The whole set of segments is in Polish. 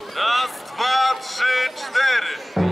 Raz, dwa, trzy, cztery.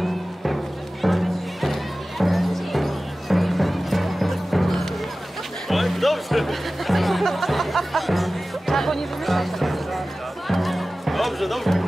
Oj, dobrze. Albo nie wymyślać. Dobrze, dobrze.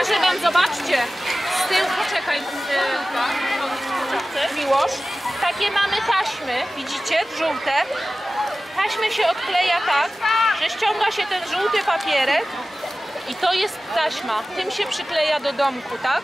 Pokażę Wam, zobaczcie. Z tyłu, poczekaj, yy, Miłosz. Takie mamy taśmy, widzicie, żółte. Taśmy się odkleja tak, że ściąga się ten żółty papierek i to jest taśma. Tym się przykleja do domku, tak?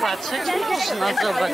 Patrzeć można, zobacz.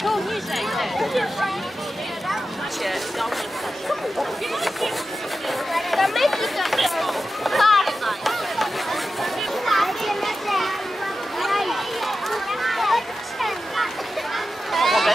Tu niżej.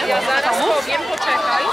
Ja zaraz powiem, poczekaj.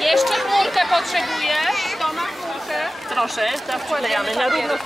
Jeszcze chmurkę potrzebujesz? To na chmurkę. Proszę, wkładamy na równo z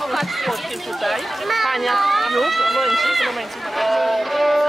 tutaj. Hania, już, momencik, momencik.